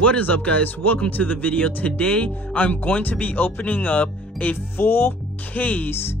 What is up guys? Welcome to the video. Today I'm going to be opening up a full case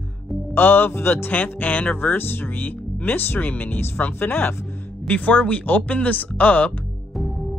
of the 10th anniversary mystery minis from FNAF. Before we open this up,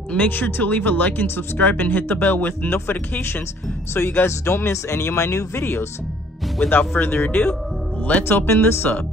make sure to leave a like and subscribe and hit the bell with notifications so you guys don't miss any of my new videos. Without further ado, let's open this up.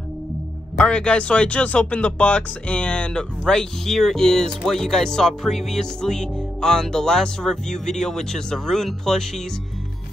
Alright guys, so I just opened the box and right here is what you guys saw previously on the last review video, which is the Ruin plushies.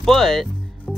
But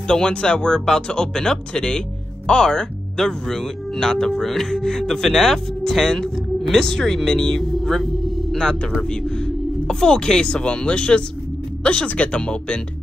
the ones that we're about to open up today are the Rune, not the Rune, the FNAF 10th Mystery Mini, not the review, a full case of them. Let's just, let's just get them opened.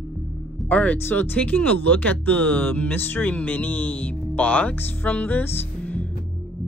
Alright, so taking a look at the Mystery Mini box from this,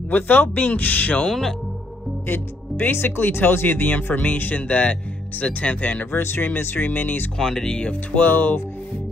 without being shown, it basically tells you the information that it's the 10th anniversary mystery minis, quantity of 12,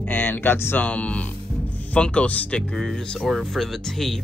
and got some Funko stickers or for the tape.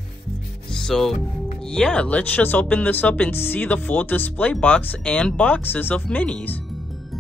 So, yeah, let's just open this up and see the full display box and boxes of minis.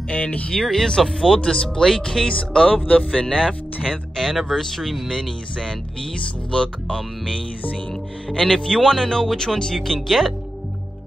And here is a full display case of the FNAF 10th anniversary minis and these look amazing. And if you want to know which ones you can get,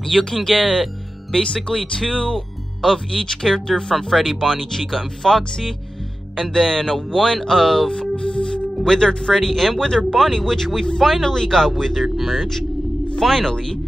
you can get basically two of each character from Freddy, Bonnie, Chica, and Foxy. And then one of Withered Freddy and Withered Bonnie, which we finally got Withered merch. Finally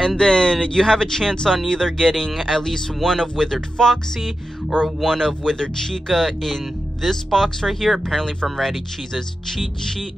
and then you have a chance on either getting at least one of Withered Foxy or one of Withered Chica in this box right here, apparently from Ratty Cheese's cheat sheet.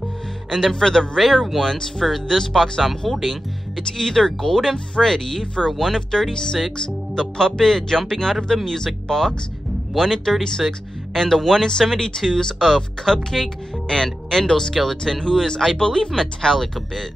And then for the rare ones, for this box I'm holding, it's either Golden Freddy for 1 of 36, the puppet jumping out of the music box, 1 in 36, and the 1 in 72s of Cupcake and Endoskeleton, who is, I believe, metallic a bit.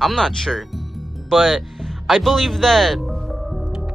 I'm not sure. But I believe that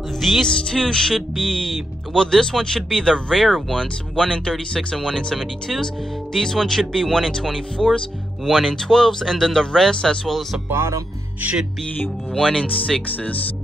these two should be well this one should be the rare ones 1 in 36 and 1 in 72s these ones should be 1 in 24s 1 in 12s and then the rest as well as the bottom should be 1 in 6s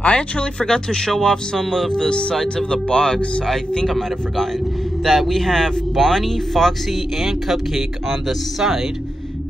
I actually forgot to show off some of the sides of the box I think I might have forgotten that we have Bonnie, Foxy, and Cupcake on the side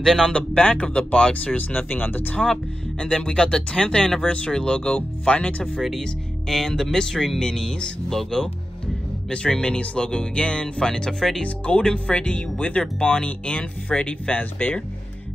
then on the back of the box, there's nothing on the top. And then we got the 10th anniversary logo, Five Nights at Freddy's, and the Mystery Minis logo. Mystery Minis logo again, Five Nights at Freddy's, Golden Freddy, Withered Bonnie, and Freddy Fazbear.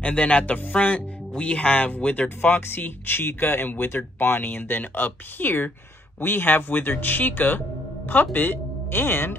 And then at the front, we have Withered Foxy, Chica, and Withered Bonnie. And then up here, we have Withered Chica, Puppet, and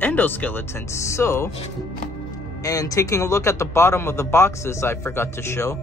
Endoskeleton. So, and taking a look at the bottom of the boxes I forgot to show,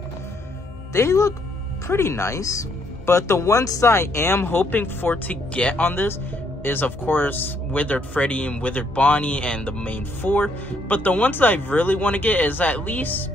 they look pretty nice. But the ones I am hoping for to get on this is of course Withered Freddy and Withered Bonnie and the main four. But the ones I really want to get is at least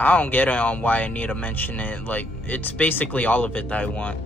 I don't get it on why I need to mention it. Like it's basically all of it that I want.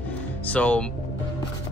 So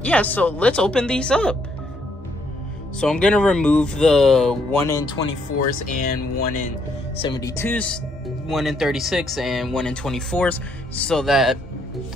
yeah, so let's open these up. So I'm going to remove the 1 in 24s and 1 in 72s, 1 in 36 and 1 in 24s so that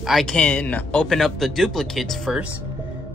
I can open up the duplicates first.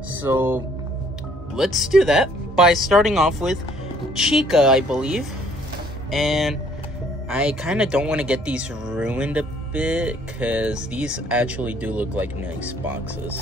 So let's do that by starting off with Chica, I believe. And I kind of don't want to get these ruined a bit because these actually do look like nice boxes.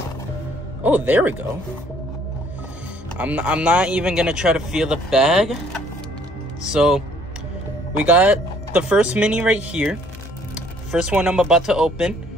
Oh, there we go. I'm, I'm not even gonna try to feel the bag. So, we got the first mini right here. First one I'm about to open.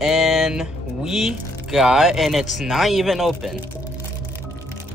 And we got, and it's not even open.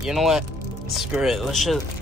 You know what? Screw it. Let's just.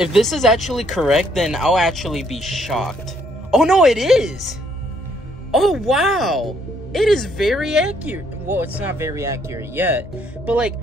If this is actually correct, then I'll actually be shocked. Oh no, it is! Oh wow! It is very accurate. Well, it's not very accurate yet. But like,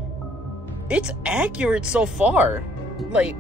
it's accurate so far. Like,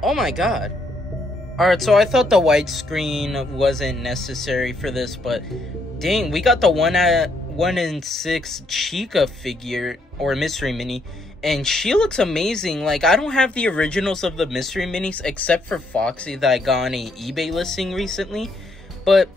oh my god. Alright, so I thought the white screen wasn't necessary for this, but dang, we got the one at one in six Chica figure or mystery mini, and she looks amazing. Like, I don't have the originals of the mystery minis except for Foxy that I got on a eBay listing recently, but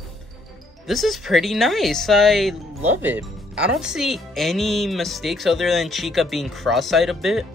this is pretty nice. I love it. I don't see any mistakes other than Chica being cross-eyed a bit.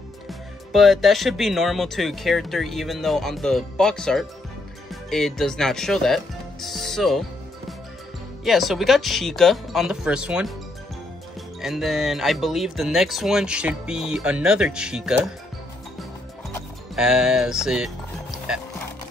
But that should be normal to a character even though on the box art, it does not show that. So, yeah, so we got Chica on the first one. And then I believe the next one should be another Chica as it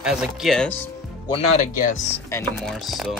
as a guest. Well, not a guest anymore. So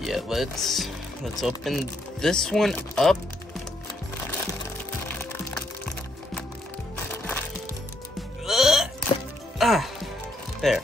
yeah, let's let's open this one up. Ah, there.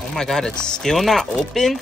Oh my god, it's still not open?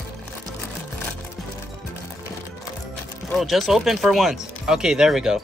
Bro, just open for once. Okay, there we go.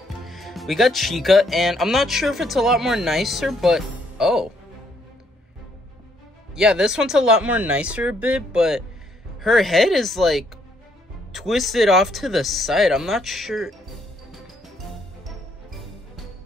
We got Chica, and I'm not sure if it's a lot more nicer, but... Oh. Yeah, this one's a lot more nicer a bit, but her head is, like, twisted off to the side. I'm not sure...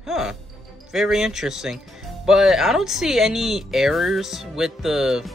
Huh. Very interesting. But I don't see any errors with the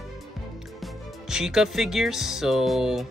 Chica figures, so...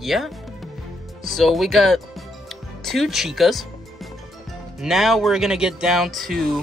Yeah. So we got two Chicas. Now we're gonna get down to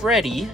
Freddy.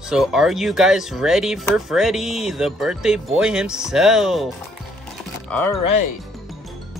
So are you guys ready for Freddy, the birthday boy himself? Alright.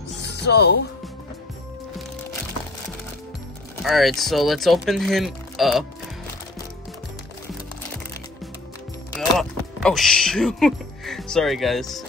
So... Alright, so let's open him up. Uh, oh, shoot. Sorry, guys.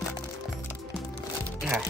Ah.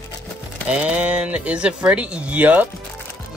And is it Freddy? Yup.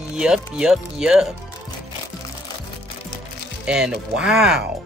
Yup, yup, yup. And wow.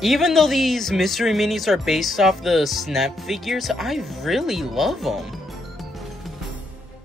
Even though these mystery minis are based off the snap figures, I really love them.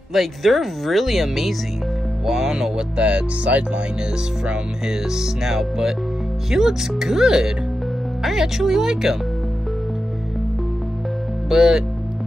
Like, they're really amazing. Well, I don't know what that sideline is from his snout, but he looks good. I actually like him. But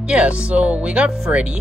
yeah, so we got Freddy.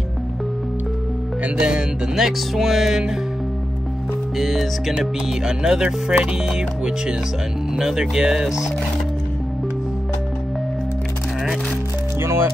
And then the next one is gonna be another Freddy, which is another guess. Alright, you know what?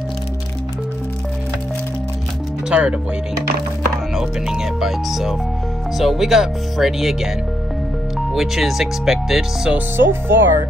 I'm tired of waiting on opening it by itself. So we got Freddy again, which is expected. So, so far,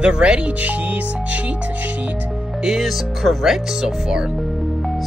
the Ready Cheese cheat sheet is correct so far.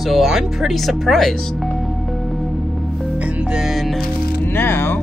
So I'm pretty surprised. And then now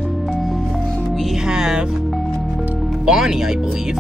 we have Bonnie, I believe.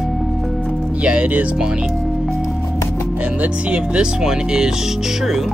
Yeah, it is Bonnie. And let's see if this one is true.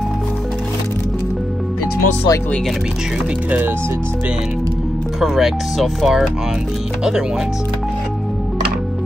It's most likely going to be true because it's been correct so far on the other ones.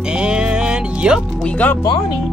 And yep, we got Bonnie.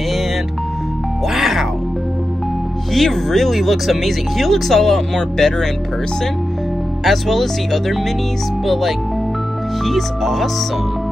And wow he really looks amazing. He looks a lot more better in person, as well as the other minis, but like, he's awesome.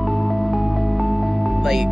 Like,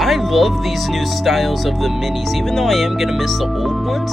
I love these new styles of the minis, even though I am gonna miss the old ones.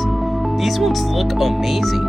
These ones look amazing.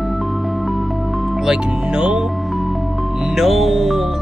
Like, no, no,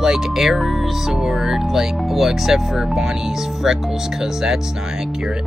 like, errors or, like, well, except for Bonnie's freckles, because that's not accurate.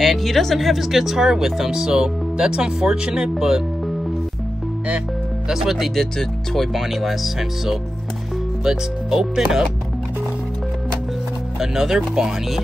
And he doesn't have his guitar with him, so that's unfortunate, but eh, that's what they did to Toy Bonnie last time. So let's open up another Bonnie.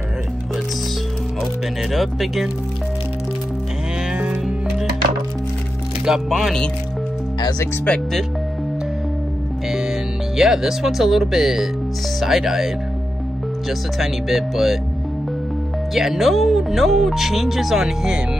Alright, let's open it up again. And we got Bonnie, as expected. And yeah, this one's a little bit side-eyed. Just a tiny bit, but yeah, no no changes on him.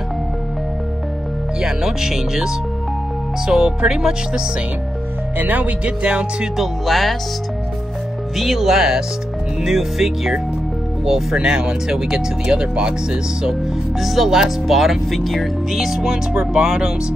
Yeah, no changes. So pretty much the same. And now we get down to the last the last new figure. Well, for now until we get to the other boxes. So this is the last bottom figure. These ones were bottoms.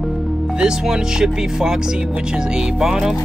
This one should be Foxy, which is a bottom.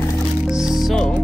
So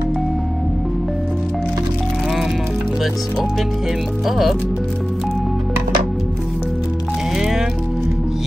um let's open him up.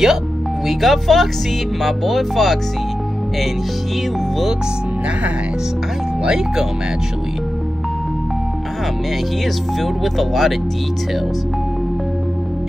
Yup, we got Foxy, my boy Foxy, and he looks nice. I like him actually. Ah man, he is filled with a lot of details.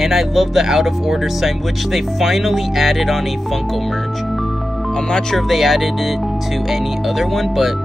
And I love the out of order sign, which they finally added on a Funko merch. I'm not sure if they added it to any other one, but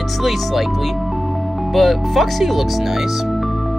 it's least likely. But Foxy looks nice.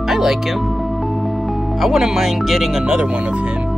I like him. I wouldn't mind getting another one of him,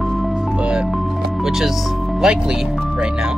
which is likely right now.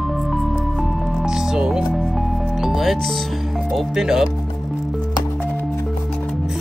So let's open up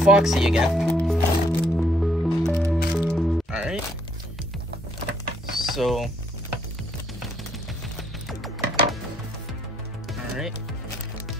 Foxy again. Alright. So Alright.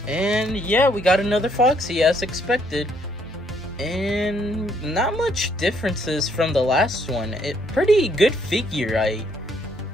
And yeah, we got another Foxy as expected. And not much differences from the last one. It pretty good figure. I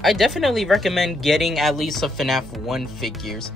I definitely recommend getting at least a FNAF 1 figures.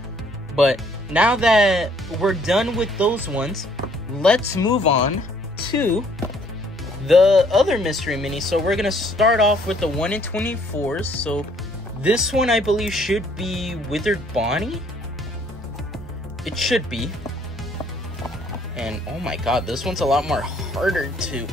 But now that we're done with those ones, let's move on to the other mystery mini. So we're gonna start off with the 1 in 24s. So this one I believe should be Withered Bonnie. It should be. And oh my god, this one's a lot more harder to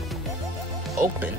open.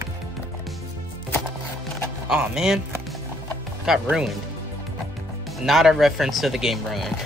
oh, man. Got ruined. Not a reference to the game Ruined.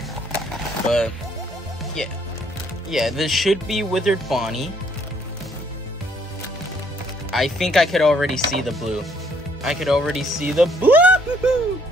But, yeah. Yeah, this should be Withered Bonnie. I think I could already see the blue. I could already see the blue!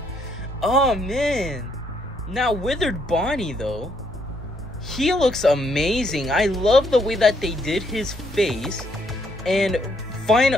Oh, man. Now, Withered Bonnie, though, he looks amazing. I love the way that they did his face. And fine.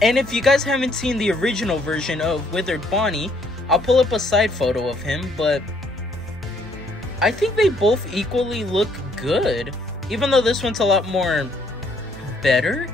And if you guys haven't seen the original version of Withered Bonnie, I'll pull up a side photo of him, but I think they both equally look good. Even though this one's a lot more better,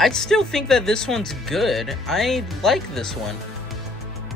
I still think that this one's good. I like this one.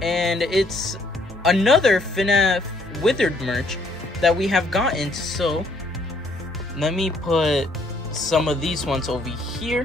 And it's another FNAF Withered merch that we have gotten, so let me put some of these ones over here.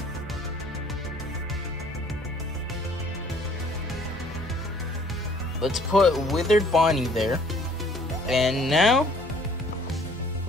Let's put Withered Bonnie there. And now,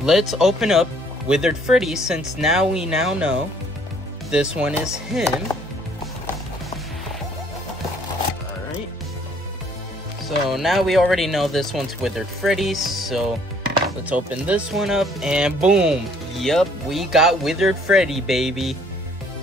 let's open up Withered Freddy since now we now know this one is him. Alright. So now we already know this one's Withered Freddy, so let's open this one up and boom. Yup, we got Withered Freddy, baby.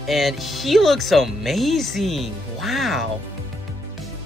And he looks amazing. Wow.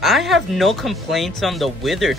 I have no complaints on the Withered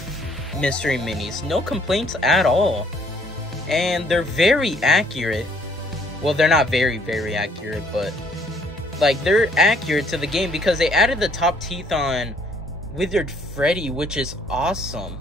mystery minis. No complaints at all. And they're very accurate. Well, they're not very, very accurate, but like they're accurate to the game because they added the top teeth on Withered Freddy, which is awesome.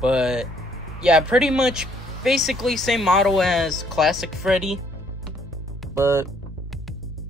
But yeah, pretty much basically same model as Classic Freddy. But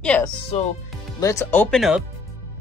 yeah, so let's open up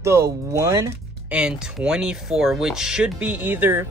the 1 and 24, which should be either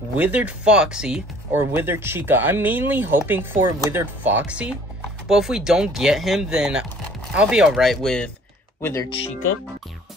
Withered Foxy or Withered Chica. I'm mainly hoping for Withered Foxy, but if we don't get him, then I'll be alright with Withered Chica.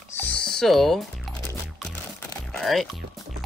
So, alright.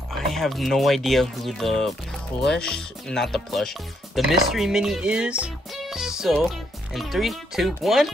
I have no idea who the plush, not the plush, the mystery mini is. So, in three, two, one.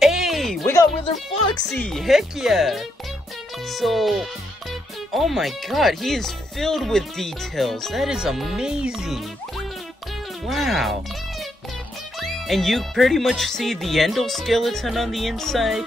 Hey, we got Wither Foxy! Heck yeah! So, oh my god, he is filled with details. That is amazing. Wow. And you pretty much see the endoskeleton on the inside.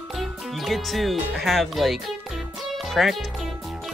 You get to have, like, cracked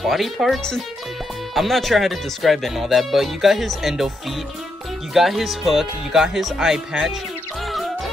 body parts. I'm not sure how to describe it and all that, but you got his endo feet, you got his hook, you got his eye patch,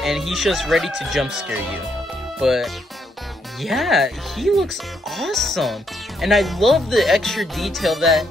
and he's just ready to jump scare you. But yeah, he looks awesome. And I love the extra detail that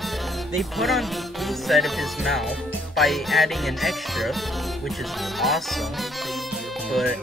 they put on the inside of his mouth by adding an extra, which is awesome. But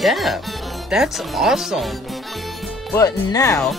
yeah, that's awesome. But now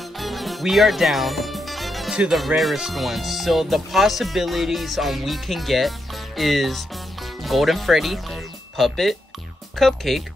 we are down to the rarest ones. So the possibilities on we can get is Golden Freddy, Puppet, Cupcake,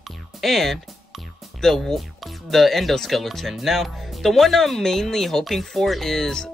and the the endoskeleton. Now, the one I'm mainly hoping for is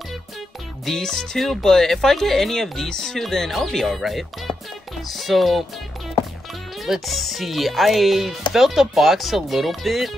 these two, but if I get any of these two, then I'll be alright. So, let's see. I felt the box a little bit,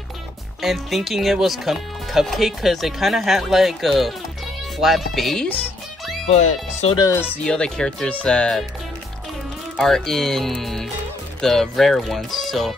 and thinking it was Cupcake because it kind of had like a flat base, but so does the other characters that are in the rare ones. So,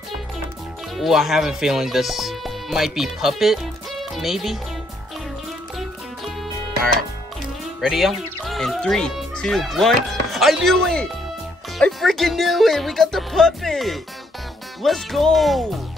oh, I have a feeling this might be Puppet, maybe. Alright, ready, yo? In three, two, one. I knew it! I freaking knew it! We got the puppet! Let's go!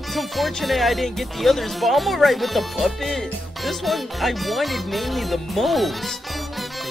It's unfortunate I didn't get the others, but I'm alright with the puppet. This one I wanted mainly the most.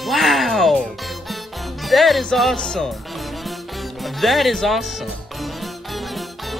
Wow! That is awesome. That is awesome.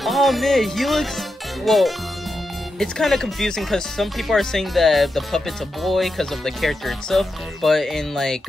Oh man, he looks, well, it's kind of confusing because some people are saying that the puppet's a boy because of the character itself, but in like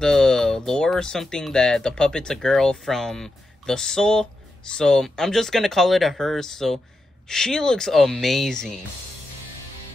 the lore or something that the puppet's a girl from the soul. So I'm just gonna call it a her. So she looks amazing.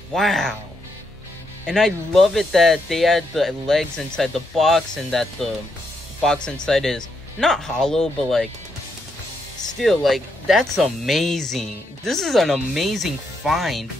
Wow. And I love it that they add the legs inside the box and that the box inside is not hollow, but like still like that's amazing. This is an amazing find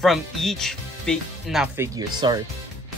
from each fig not figure, sorry.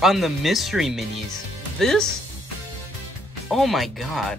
On the mystery minis. This Oh my god.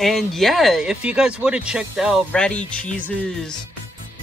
And yeah, if you guys would have checked out Ratty Cheese's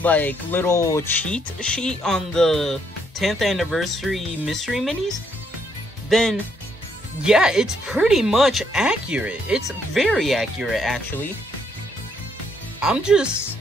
like little cheat sheet on the 10th anniversary mystery minis, then yeah, it's pretty much accurate. It's very accurate actually. I'm just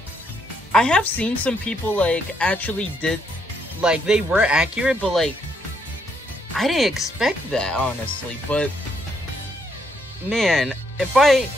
I have seen some people like actually did like they were accurate, but like I didn't expect that honestly, but man, if I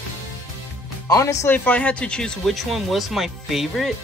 honestly if I had to choose which one was my favorite,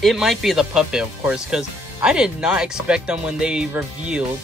it might be the puppet, of course, because I did not expect them when they revealed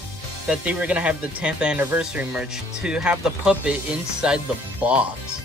that they were gonna have the 10th anniversary merch to have the puppet inside the box,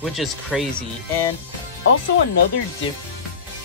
which is crazy. And also another diff.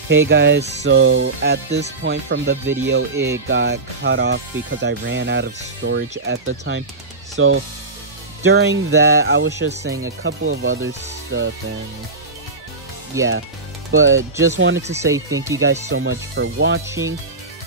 Hey guys, so at this point from the video, it got cut off because I ran out of storage at the time. So during that, I was just saying a couple of other stuff and yeah. But just wanted to say thank you guys so much for watching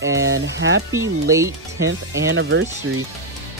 and happy late 10th anniversary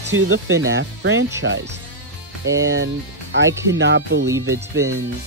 to the FNAF franchise. And I cannot believe it's been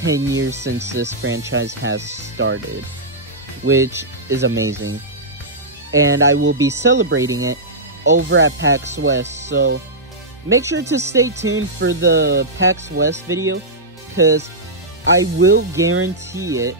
10 years since this franchise has started, which is amazing. And I will be celebrating it over at PAX West, so make sure to stay tuned for the PAX West video, because I will guarantee it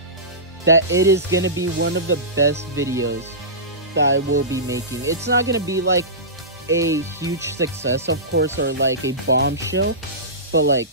that it is going to be one of the best videos that I will be making. It's not going to be like a huge success, of course, or like a bombshell, but like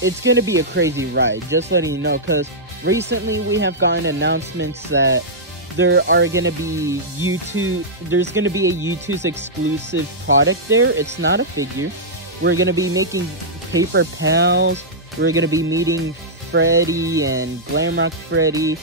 it's going to be a crazy ride. Just letting you know, because recently we have gotten announcements that there are going to be YouTube, there's going to be a YouTube's exclusive product there. It's not a figure. We're going to be making paper pals. We're going to be meeting Freddy and Glamrock Freddy,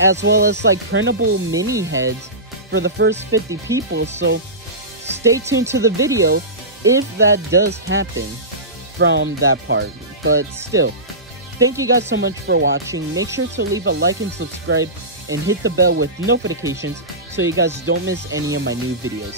as well as like printable mini heads for the first 50 people. So stay tuned to the video if that does happen from that part. But still, thank you guys so much for watching. Make sure to leave a like and subscribe and hit the bell with notifications so you guys don't miss any of my new videos.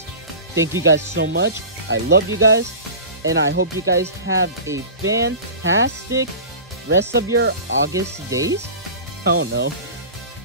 Thank you guys so much. I love you guys. And I hope you guys have a fantastic rest of your August days? I don't know.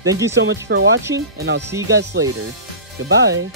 Thank you so much for watching, and I'll see you guys later. Goodbye.